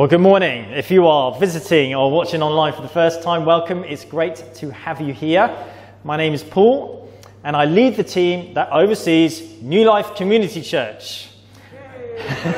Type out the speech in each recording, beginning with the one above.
Well, good morning. If you are visiting or watching online for the first time, welcome. It's great to have you here. My name is Paul, and I lead the team that oversees New Life Community Church.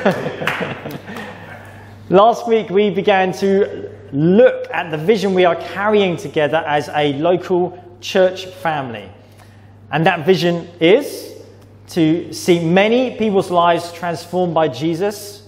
Last week, we began to look at the vision we are carrying together as a local church family. And that vision is to see many people's lives transformed by Jesus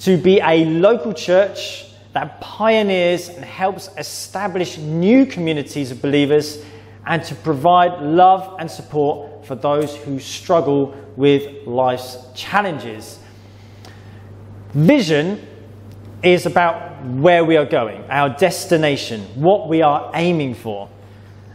to be a local church that pioneers and helps establish new communities of believers and to provide love and support for those who struggle with life's challenges. Vision is about where we are going, our destination, what we are aiming for.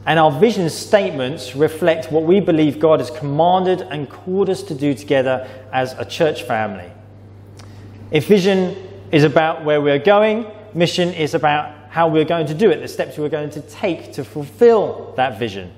And our vision statements reflect what we believe God has commanded and called us to do together as a church family. If vision is about where we're going, mission is about how we're going to do it, the steps we're going to take to fulfill that vision.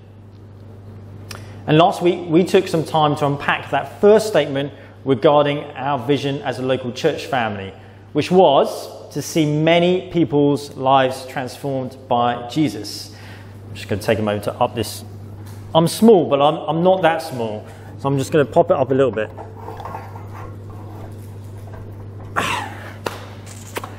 And last week, we took some time to unpack that first statement regarding our vision as a local church family, which was to see many people's lives transformed by Jesus. I'm just going to take a moment to up this. I'm small, but I'm, I'm not that small, so I'm just going to pop it up a little bit.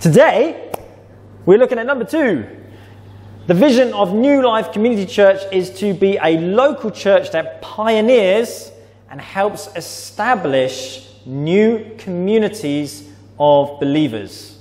Today, we're looking at number two. The vision of New Life Community Church is to be a local church that pioneers and helps establish new communities of believers.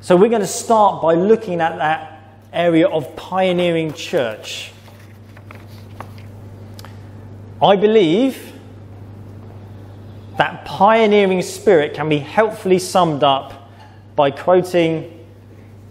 So, we're going to start by looking at that area of pioneering church. I believe that pioneering spirit can be helpfully summed up by quoting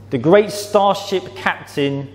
the great starship captain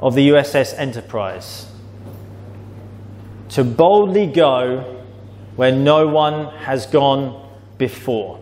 of the USS Enterprise to boldly go where no one has gone before.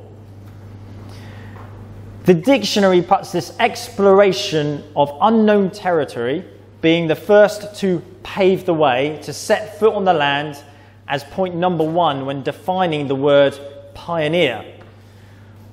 The dictionary puts this exploration of unknown territory, being the first to pave the way, to set foot on the land, as point number one when defining the word pioneer.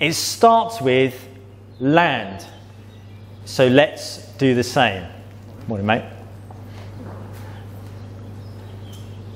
It starts with land. So let's do the same. Morning, mate.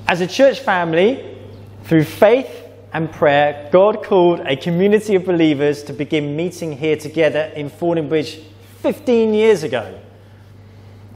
As a church family, through faith and prayer, God called a community of believers to begin meeting here together in Fordingbridge 15 years ago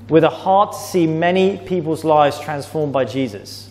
with a heart to see many people's lives transformed by Jesus.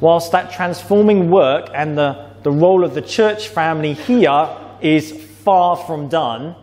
Whilst that transforming work and the the role of the church family here is far from done,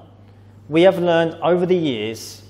we have learned over the years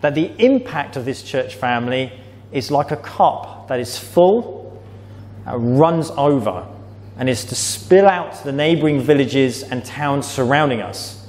that the impact of this church family is like a cup that is full, and runs over, and is to spill out to the neighbouring villages and towns surrounding us.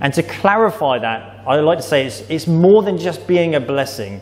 And to clarify that, I would like to say it's, it's more than just being a blessing,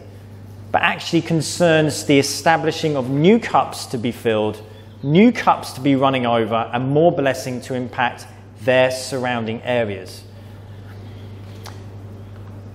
but actually concerns the establishing of new cups to be filled new cups to be running over, and more blessing to impact their surrounding areas.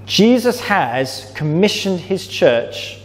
Jesus has commissioned his church,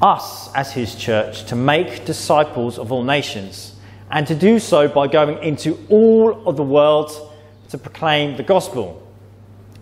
us as his church, to make disciples of all nations, and to do so by going into all of the world to proclaim the gospel.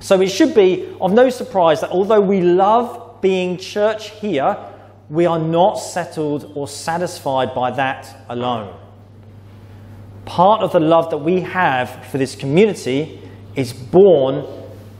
So it should be of no surprise that although we love being church here, we are not settled or satisfied by that alone. Part of the love that we have for this community is born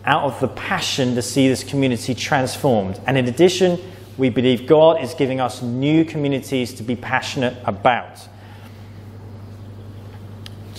out of the passion to see this community transformed. And in addition, we believe God is giving us new communities to be passionate about.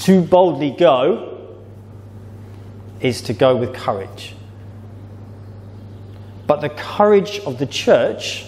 To boldly go is to go with courage. But the courage of the church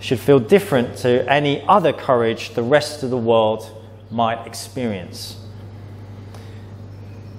should feel different to any other courage the rest of the world might experience.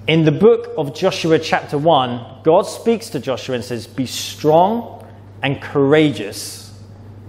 In the book of Joshua, chapter 1, God speaks to Joshua and says, Be strong and courageous,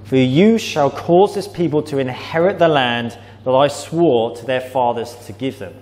for you shall cause this people to inherit the land that I swore to their fathers to give them.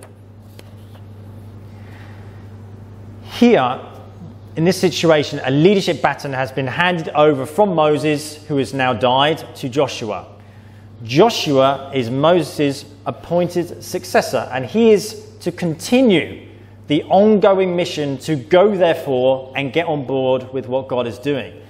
Here, in this situation, a leadership baton has been handed over from Moses, who has now died, to Joshua. Joshua is Moses' appointed successor, and he is to continue the ongoing mission to go, therefore, and get on board with what God is doing.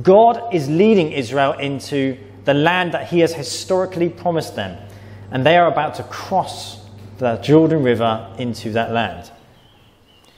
God is leading Israel into the land that He has historically promised them, and they are about to cross the Jordan River into that land.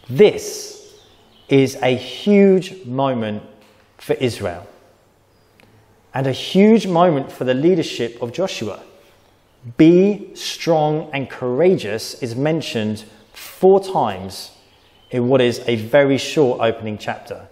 This is a huge moment for Israel and a huge moment for the leadership of Joshua. Be strong and courageous is mentioned four times in what is a very short opening chapter.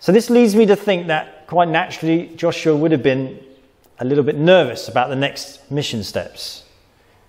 So, this leads me to think that quite naturally Joshua would have been a little bit nervous about the next mission steps.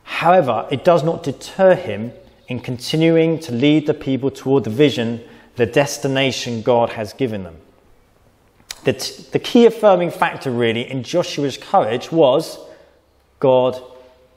However, it does not deter him in continuing to lead the people toward the vision, the destination God has given them. The, the key affirming factor, really, in Joshua's courage was God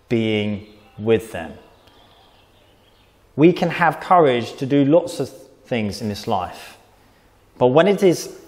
being with them. We can have courage to do lots of things in this life. But when it is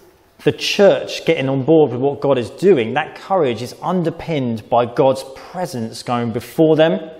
the church getting on board with what God is doing, that courage is underpinned by God's presence going before them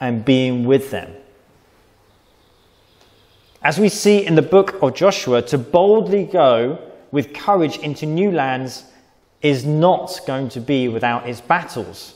and being with them. As we see in the book of Joshua, to boldly go with courage into new lands is not going to be without its battles.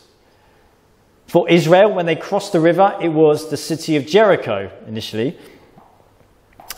For Israel, when they crossed the river, it was the city of Jericho initially.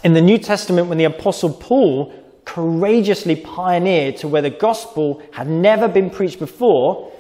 In the New Testament, when the Apostle Paul courageously pioneered to where the gospel had never been preached before,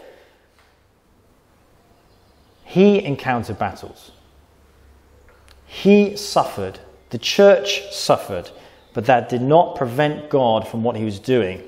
he encountered battles. He suffered. The church suffered. But that did not prevent God from what he was doing.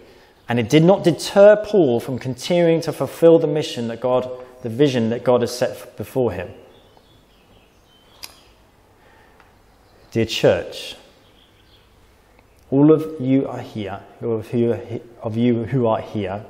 And it did not deter Paul from continuing to fulfill the mission that God the vision that God has set before him. Dear church, all of you are here, of you who are here,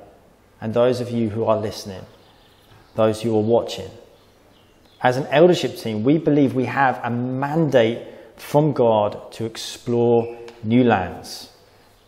and those of you who are listening, those who are watching. As an eldership team, we believe we have a mandate from God to explore new lands,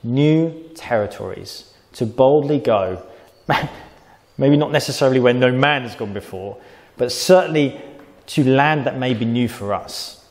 new territories, to boldly go. Maybe not necessarily where no man has gone before, but certainly to land that may be new for us.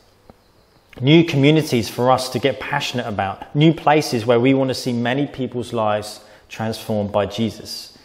New communities for us to get passionate about, new places where we want to see many people's lives transformed by Jesus.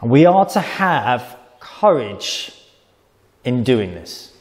And we are to have courage in doing this.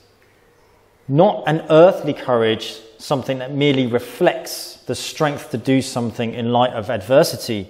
Not an earthly courage, something that merely reflects the strength to do something in light of adversity,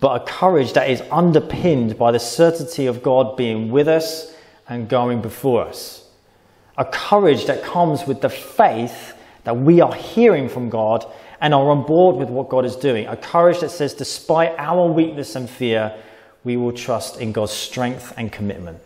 but a courage that is underpinned by the certainty of God being with us and going before us. A courage that comes with the faith that we are hearing from God and are on board with what God is doing. A courage that says, despite our weakness and fear, we will trust in God's strength and commitment.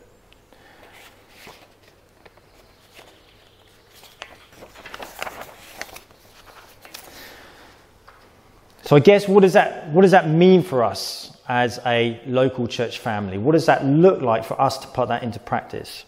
So I guess what does that what does that mean for us as a local church family? What does that look like for us to put that into practice?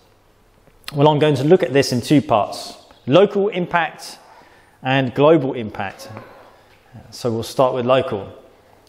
Well, I'm going to look at this in two parts: local impact and global impact. So we'll start with local.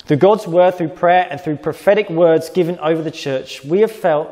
Through God's word, through prayer, and through prophetic words given over the church, we have felt,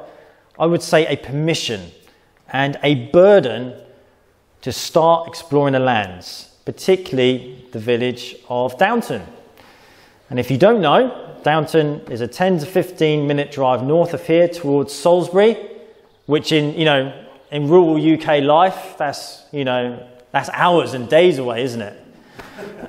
I would say, a permission and a burden to start exploring the lands, particularly the village of Downton. And if you don't know, Downton is a 10 to 15 minute drive north of here towards Salisbury, which in, you know, in rural UK life, that's, you know, that's hours and days away, isn't it?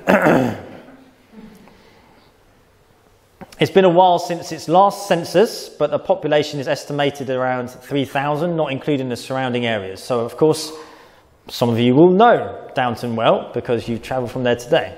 it's been a while since its last census, but the population is estimated around 3,000, not including the surrounding areas. So, of course, some of you will know Downton well because you've travelled from there today.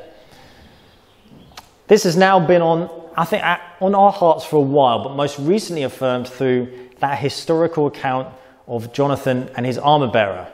This has now been on, I think, on our hearts for a while, but most recently affirmed through that historical account of Jonathan and his armor bearer.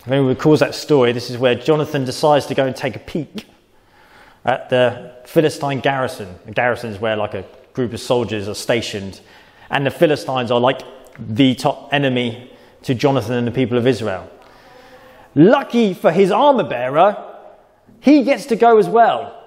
If anyone recalls that story, this is where Jonathan decides to go and take a peek at the Philistine garrison. The garrison is where like a group of soldiers are stationed, and the Philistines are like the top enemy to Jonathan and the people of Israel. Lucky for his armor bearer, he gets to go as well.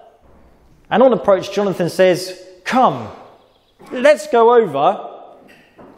And on approach, Jonathan says, Come, let's go over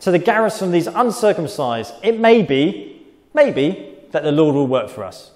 to the garrison of these uncircumcised. It may be maybe, that the Lord will work for us.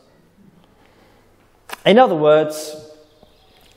In other words,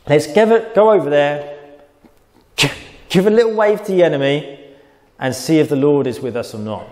let's it, go over there, give a little wave to the enemy, and see if the Lord is with us or not.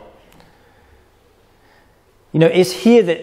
You know, it's here that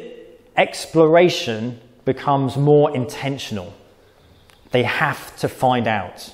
exploration becomes more intentional. They have to find out.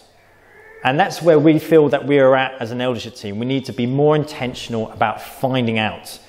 And that's where we feel that we are at as an eldership team. We need to be more intentional about finding out.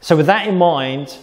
So, with that in mind,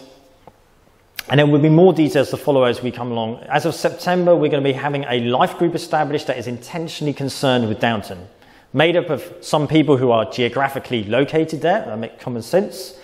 and there will be more details to follow as we come along. As of September, we're going to be having a life group established that is intentionally concerned with Downton, made up of some people who are geographically located there, that make common sense,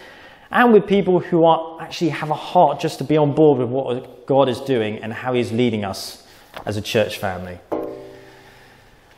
and with people who are actually have a heart just to be on board with what God is doing and how He's leading us as a church family.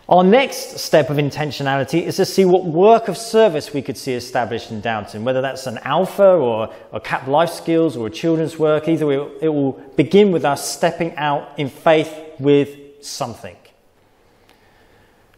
Our next step of intentionality is to see what work of service we could see established in Downton, whether that's an alpha or a CAP life skills or a children's work. Either way, it will begin with us stepping out in faith with something.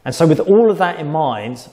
And so, with all of that in mind,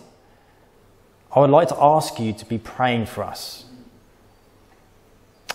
I would like to ask you to be praying for us.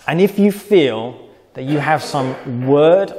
And if you feel that you have some word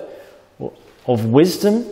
of wisdom,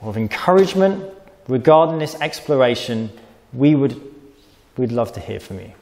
of encouragement, regarding this exploration, we would we'd love to hear from you.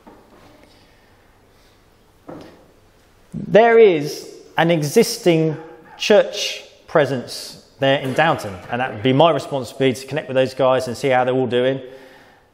There is an existing church presence there in Downton, and that would be my responsibility to connect with those guys and see how they're all doing.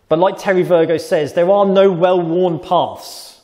But like Terry Virgo says, there are no well worn paths.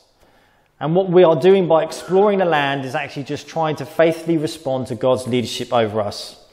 And what we are doing by exploring the land is actually just trying to faithfully respond to God's leadership over us.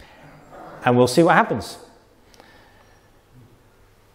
And we'll see what happens.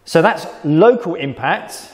So that's local impact.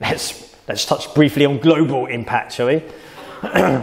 Let's, let's touch briefly on global impact, shall we?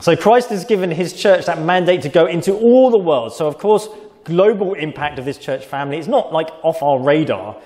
so Christ has given his church that mandate to go into all the world. So, of course, global impact of this church family is not like off our radar.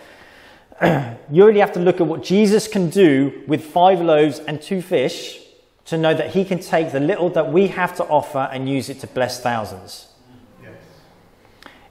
you only have to look at what Jesus can do with five loaves and two fish to know that he can take the little that we have to offer and use it to bless thousands.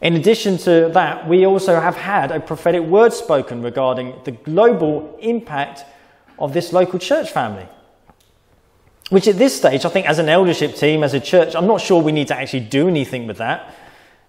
In addition to that, we also have had a prophetic word spoken regarding the global impact of this local church family. Which at this stage, I think as an eldership team, as a church, I'm not sure we need to actually do anything with that.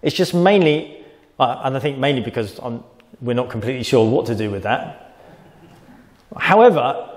It's just mainly, uh, and I think mainly because I'm, we're not completely sure what to do with that. However,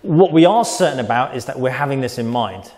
what we are certain about is that we're having this in mind.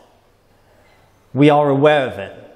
We are aware of it.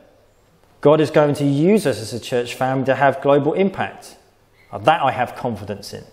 God is going to use us as a church family to have global impact. That I have confidence in.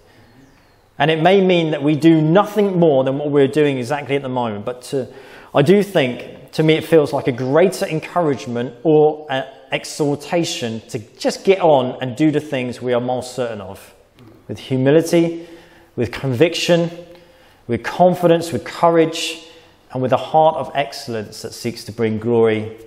And it may mean that we do nothing more than what we're doing exactly at the moment, but to, I do think, to me, it feels like a greater encouragement or exhortation to just get on and do the things we are most certain of with humility, with conviction, with confidence, with courage, and with a heart of excellence that seeks to bring glory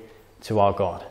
to our God.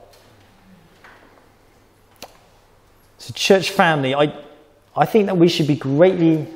So, church family, I, I think that we should be greatly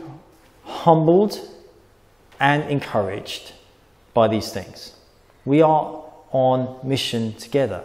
humbled and encouraged by these things. We are on mission together.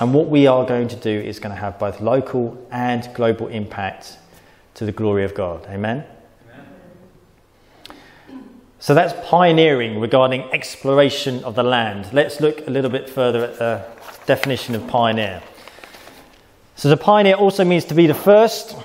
And what we are going to do is going to have both local and global impact to the glory of God. Amen? So that's pioneering regarding exploration of the land. Let's look a little bit further at the definition of pioneer. So, the pioneer also means to be the first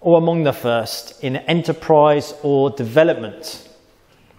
or among the first in enterprise or development,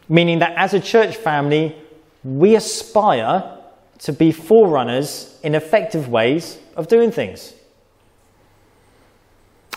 meaning that as a church family, we aspire to be forerunners in effective ways of doing things.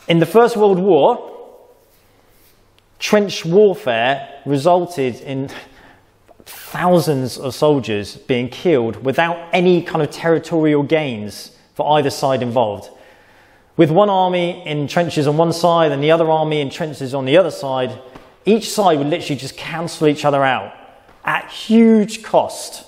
In the First World War, trench warfare resulted in thousands of soldiers being killed without any kind of territorial gains for either side involved. With one army in trenches on one side and the other army in trenches on the other side, each side would literally just cancel each other out at huge cost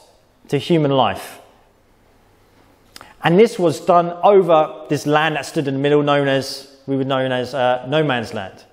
to human life. And this was done over this land that stood in the middle, known as, we would know as uh, no man's land.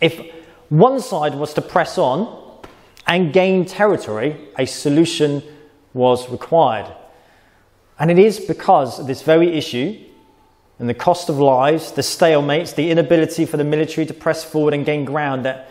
If one side was to press on, and gain territory, a solution was required. And it is because of this very issue and the cost of lives, the stalemates, the inability for the military to press forward and gain ground that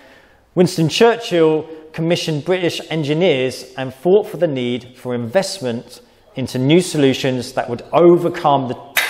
Winston Churchill commissioned British engineers and fought for the need for investment into new solutions that would overcome the,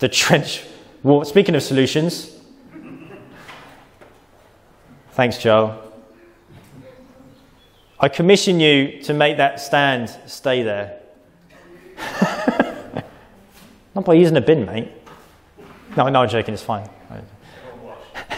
the trench war. Speaking of solutions, thanks, Joe. I commission you to make that stand stay there. Not by using a bin, mate. No, no, I'm joking, it's fine.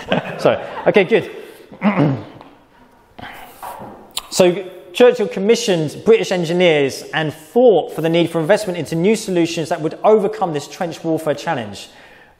Sorry. Okay, good. so Churchill commissioned British engineers and fought for the need for investment into new solutions that would overcome this trench warfare challenge.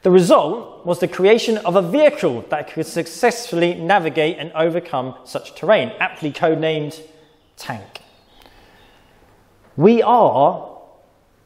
The result was the creation of a vehicle that could successfully navigate and overcome such terrain, aptly codenamed Tank. We are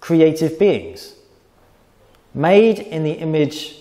creative beings, made in the image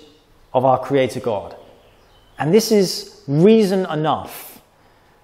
of our Creator God. And this is reason enough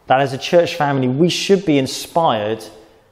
that as a church family, we should be inspired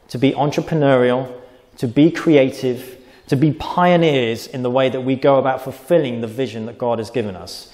to be entrepreneurial, to be creative, to be pioneers in the way that we go about fulfilling the vision that God has given us.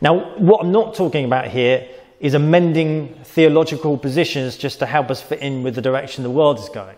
Now, what I'm not talking about here is amending theological positions just to help us fit in with the direction the world is going.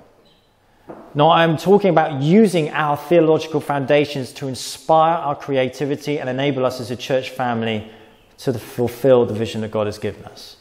Now, I'm talking about using our theological foundations to inspire our creativity and enable us as a church family to fulfill the vision that God has given us.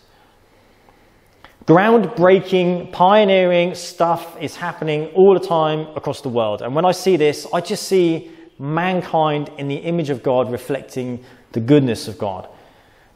Groundbreaking, pioneering stuff is happening all the time across the world. And when I see this, I just see mankind in the image of God reflecting the goodness of God.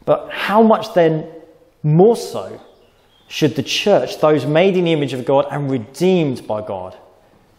But how much then more so should the church, those made in the image of God and redeemed by God,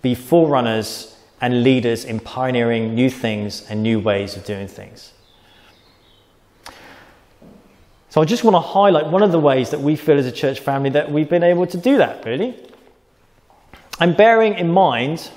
be forerunners and leaders in pioneering new things and new ways of doing things? So I just want to highlight one of the ways that we feel as a church family that we've been able to do that, really. And bearing in mind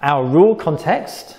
our rural context,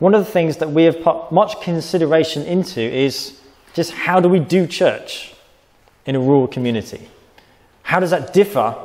one of the things that we have put much consideration into is just how do we do church in a rural community? How does that differ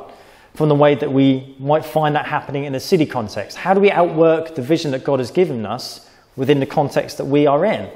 from the way that we might find that happening in a city context? How do we outwork the vision that God has given us within the context that we are in? It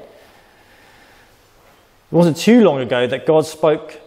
wasn't too long ago that God spoke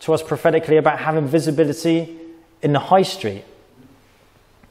to us prophetically about having visibility in the high street.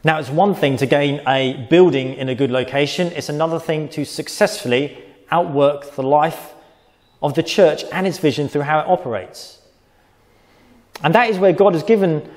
Now, it's one thing to gain a building in a good location, it's another thing to successfully outwork the life of the church and its vision through how it operates. And that is where God has given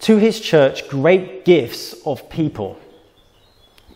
to his church great gifts of people.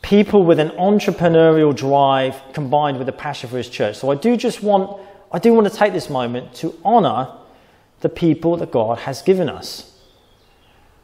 People with an entrepreneurial drive combined with a passion for his church. So I do just want I do want to take this moment to honour the people that God has given us.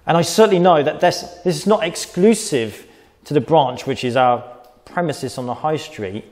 And I certainly know that this, this is not exclusive to the branch, which is our premises on the high street.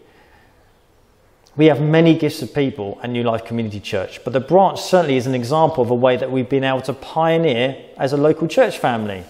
We have many gifts of people at New Life Community Church, but the branch certainly is an example of a way that we've been able to pioneer as a local church family.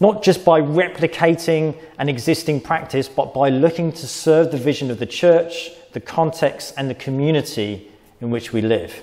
Not just by replicating an existing practice, but by looking to serve the vision of the church the context and the community in which we live.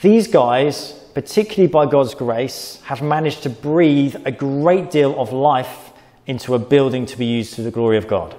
These guys, particularly by God's grace, have managed to breathe a great deal of life into a building to be used to the glory of God.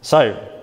So,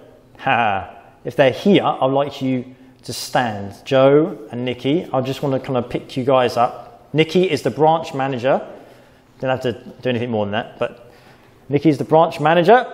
if they're here, I'd like you to stand. Joe and Nikki, I just want to kind of pick you guys up. Nikki is the branch manager. Don't have to do anything more than that, but Nikki is the branch manager.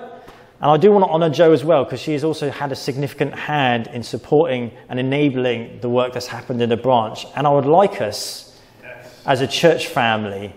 And I do want to honour Jo as well, because she has also had a significant hand in supporting and enabling the work that's happened in the branch. And I would like us, yes. as a church family,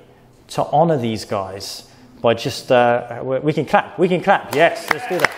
to honour these guys by just, uh, we can clap, we can clap, yes, let's do that.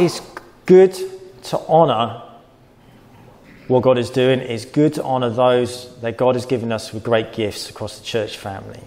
It's good to honor what God is doing. It's good to honor those that God has given us with great gifts across the church family.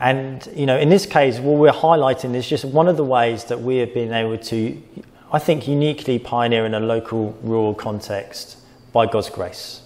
And, you know, in this case, what we're highlighting is just one of the ways that we have been able to, I think, uniquely pioneer in a local rural context by God's grace.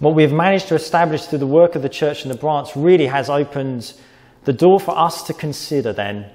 What we've managed to establish through the work of the church and the branch really has opened the door for us to consider then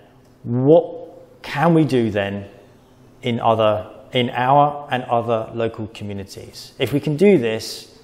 what can we do then in other in our and other local communities. If we can do this,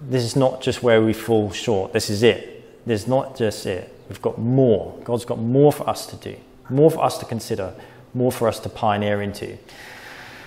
this is not just where we fall short. This is it. This is not just it. We've got more. God's got more for us to do, more for us to consider, more for us to pioneer into.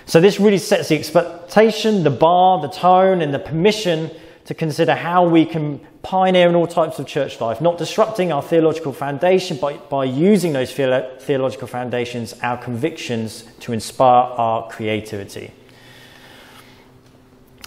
So, this really sets the expectation, the bar, the tone, and the permission to consider how we can pioneer in all types of church life, not disrupting our theological foundation, but by using those theological foundations, our convictions, to inspire our creativity.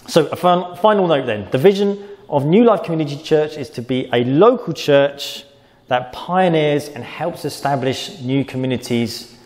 So, a final note then the vision of New Life Community Church is to be a local church that pioneers and helps establish new communities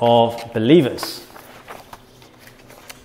of believers.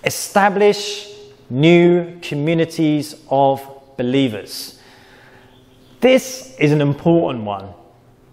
Establish new communities of believers. This is an important one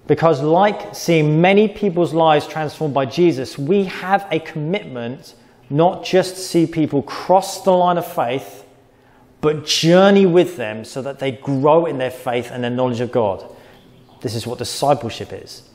because, like seeing many people's lives transformed by Jesus, we have a commitment not just to see people cross the line of faith, but journey with them so that they grow in their faith and their knowledge of God. This is what discipleship is.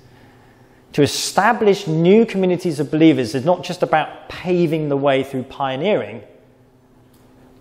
To establish new communities of believers is not just about paving the way through pioneering,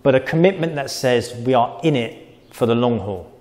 but a commitment that says we are in it for the long haul.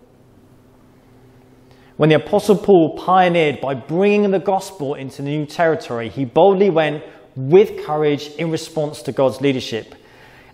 When the Apostle Paul pioneered by bringing the gospel into new territory, he boldly went with courage in response to God's leadership.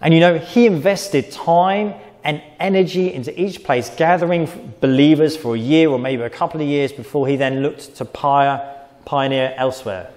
And you know, he invested time and energy into each place, gathering believers for a year or maybe a couple of years before he then looked to pioneer elsewhere.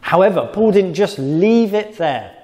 However, Paul didn't just leave it there.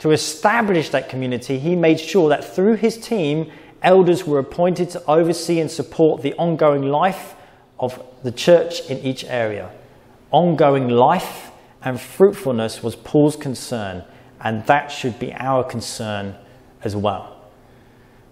To establish that community, he made sure that through his team, elders were appointed to oversee and support the ongoing life of the church in each area. Ongoing life and fruitfulness was Paul's concern, and that should be our concern as well.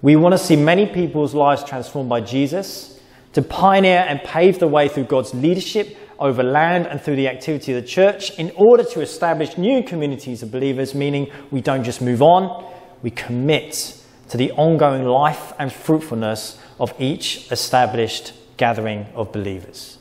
We want to see many people's lives transformed by Jesus, to pioneer and pave the way through God's leadership over land and through the activity of the church in order to establish new communities of believers, meaning we don't just move on, we commit to the ongoing life and fruitfulness of each established gathering of believers.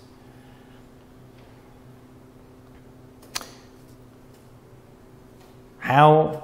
How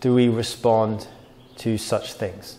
do we respond to such things?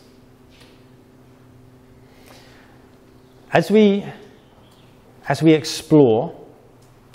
As we, as we explore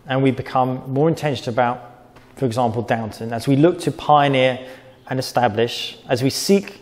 and we become more intentional about, for example, Downton, as we look to pioneer and establish, as we seek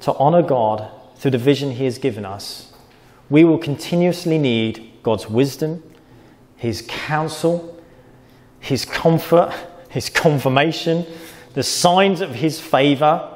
to honor God through the vision He has given us, we will continuously need God's wisdom, His counsel, His comfort, His confirmation, the signs of His favor,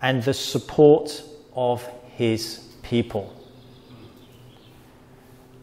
and the support of His people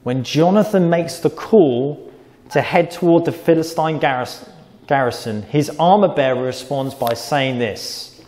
when Jonathan makes the call to head toward the Philistine garrison, his armor bearer responds by saying this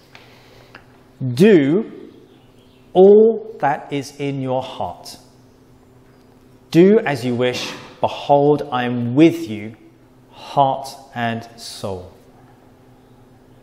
Do all that is in your heart. Do as you wish. Behold, I am with you, heart and soul.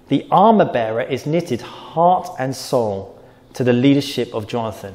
The armor bearer is knitted heart and soul to the leadership of Jonathan.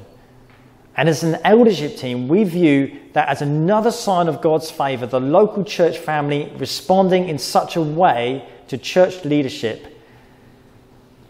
And as an eldership team, we view that as another sign of God's favour, the local church family responding in such a way to church leadership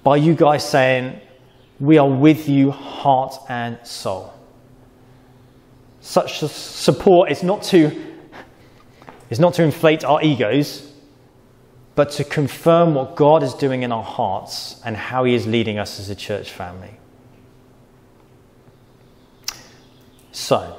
by you guys saying, We are with you, heart and soul. Such support is not to, is not to inflate our egos, but to confirm what God is doing in our hearts and how He is leading us as a church family. So,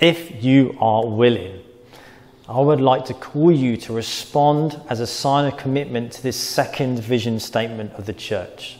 if you are willing, I would like to call you to respond as a sign of commitment to this second vision statement of the church.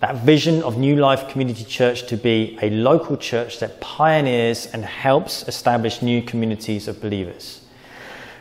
That vision of New Life Community Church to be a local church that pioneers and helps establish new communities of believers.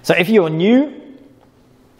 So if you are new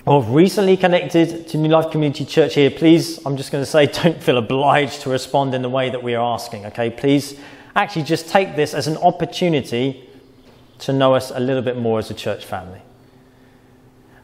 or recently connected to New Life Community Church here, please, I'm just going to say, don't feel obliged to respond in the way that we are asking, okay? Please actually just take this as an opportunity to know us a little bit more as a church family.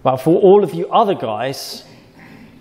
But for all of you other guys,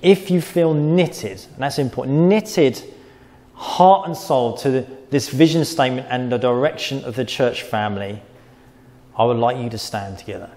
if you feel knitted, and that's important, knitted heart and soul to this vision statement and the direction of the church family, I would like you to stand together.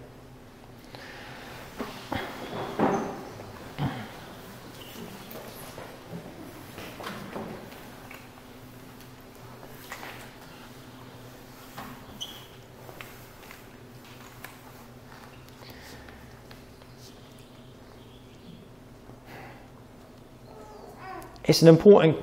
It's an important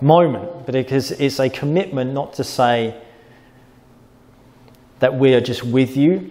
moment because it's a commitment not to say that we are just with you,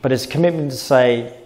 but it's a commitment to say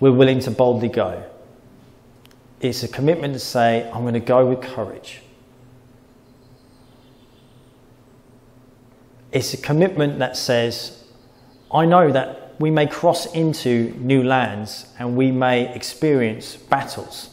we're willing to boldly go. It's a commitment to say, I'm going to go with courage. It's a commitment that says, I know that we may cross into new lands and we may experience battles.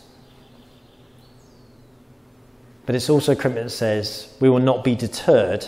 But it's also a commitment that says we will not be deterred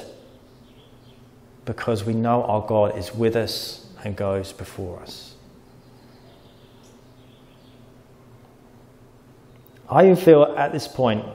because we know our God is with us and goes before us. I feel at this point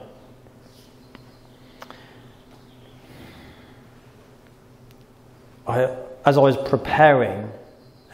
I, as I was preparing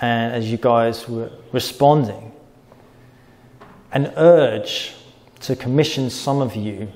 and as you guys were responding, an urge to commission some of you,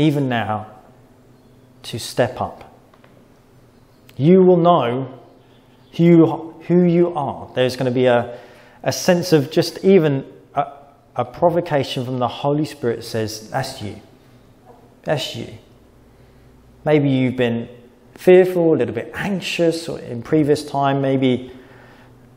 even now, to step up. You will know who, who you are. There's going to be a, a sense of just even a, a provocation from the Holy Spirit says, That's you. That's you. Maybe you've been fearful, a little bit anxious, or in previous time, maybe,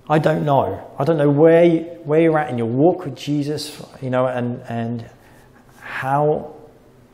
I don't know. I don't know where, you, where you're at in your walk with Jesus, you know, and, and how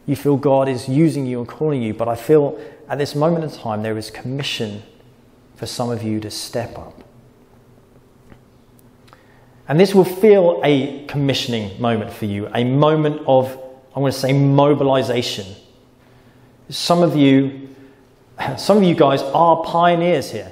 you feel God is using you and calling you. But I feel at this moment in time, there is commission for some of you to step up. And this will feel a commissioning moment for you, a moment of, I want to say, mobilization. Some of you some of you guys are pioneers here.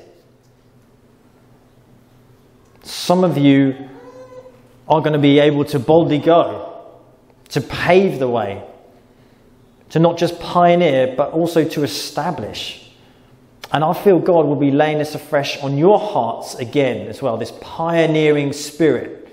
Some of you are going to be able to boldly go, to pave the way, to not just pioneer, but also to establish. And I feel God will be laying this afresh on your hearts again as well this pioneering spirit,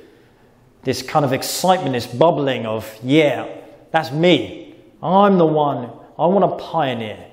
this kind of excitement, this bubbling of, yeah, that's me. I'm the one. I want to pioneer.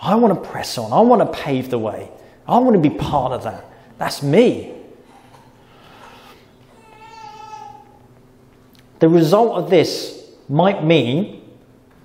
I want to press on. I want to pave the way. I want to be part of that. That's me. The result of this might mean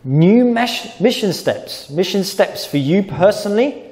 new mission steps, mission steps for you personally.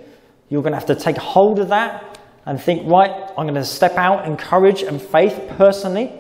You're going to have to take hold of that and think, right, I'm going to step out in courage and faith personally.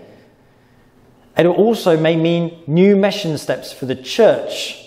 It also may mean new mission steps for the church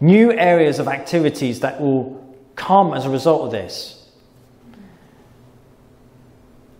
new areas of activities that will come as a result of this.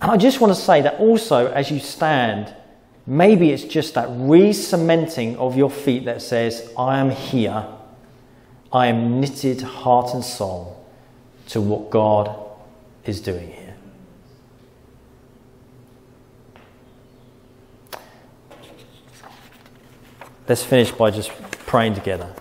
And I just want to say that also, as you stand, maybe it's just that re cementing of your feet that says, I am here. I am knitted heart and soul to what God is doing here. Let's finish by just praying together.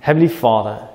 Heavenly Father,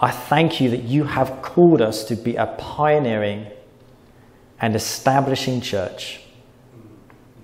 I thank you that you have called us to be a pioneering and establishing church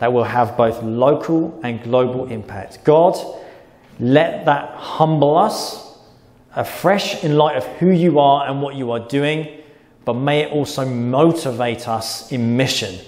that will have both local and global impact. God, let that humble us afresh in light of who you are and what you are doing, but may it also motivate us in mission.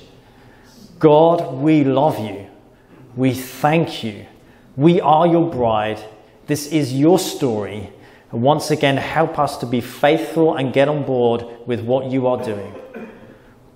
God, we love you. We thank you. We are your bride. This is your story. And once again, help us to be faithful and get on board with what you are doing.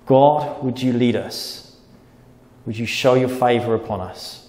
God, would you lead us? Would you show your favor upon us?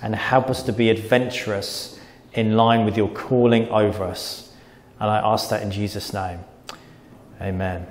And help us to be adventurous in line with your calling over us. And I ask that in Jesus' name. Amen.